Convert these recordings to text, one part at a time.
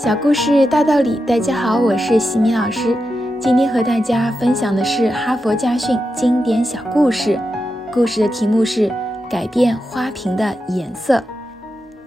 小故事大道理，大家好，我是西米老师。今天和大家分享的是哈佛家训经典小故事，故事的题目是改变花瓶的颜色。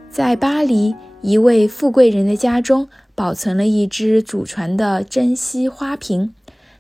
在巴黎，一位富贵人的家中保存了一只祖传的珍稀花瓶，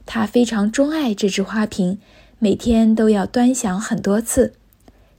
他非常钟爱这只花瓶，每天都要端详很多次。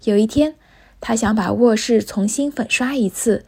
有一天，他想把卧室重新粉刷一次。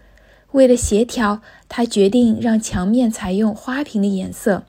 为了协调，他决定让墙面采用花瓶的颜色。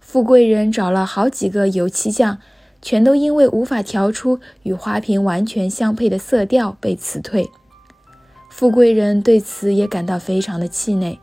富贵人找了好几个油漆匠，全都因为无法调出与花瓶完全相配的色调被辞退。富贵人对此也感到非常的气馁。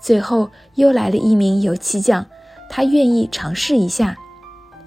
最后又来了一名油漆匠，他愿意尝试一下。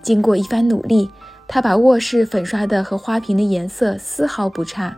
经过一番努力，他把卧室粉刷的和花瓶的颜色丝毫不差。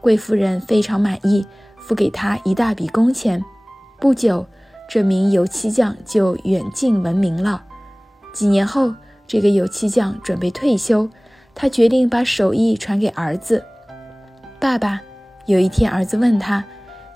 贵夫人非常满意。付给他一大笔工钱，不久，这名油漆匠就远近闻名了。几年后，这个油漆匠准备退休，他决定把手艺传给儿子。爸爸，有一天，儿子问他：“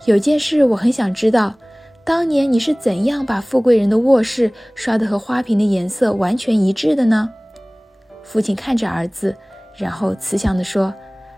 有件事我很想知道，当年你是怎样把富贵人的卧室刷得和花瓶的颜色完全一致的呢？”父亲看着儿子，然后慈祥地说：“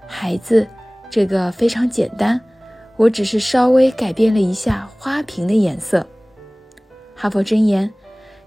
孩子，这个非常简单。”我只是稍微改变了一下花瓶的颜色。哈佛箴言：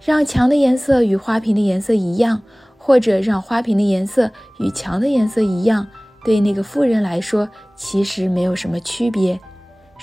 让墙的颜色与花瓶的颜色一样，或者让花瓶的颜色与墙的颜色一样，对那个富人来说其实没有什么区别。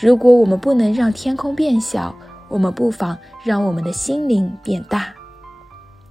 如果我们不能让天空变小，我们不妨让我们的心灵变大。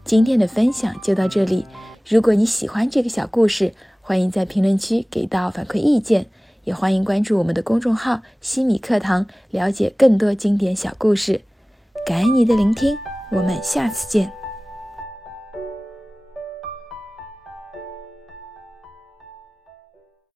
今天的分享就到这里。如果你喜欢这个小故事，欢迎在评论区给到反馈意见。也欢迎关注我们的公众号“西米课堂”，了解更多经典小故事。感恩你的聆听，我们下次见。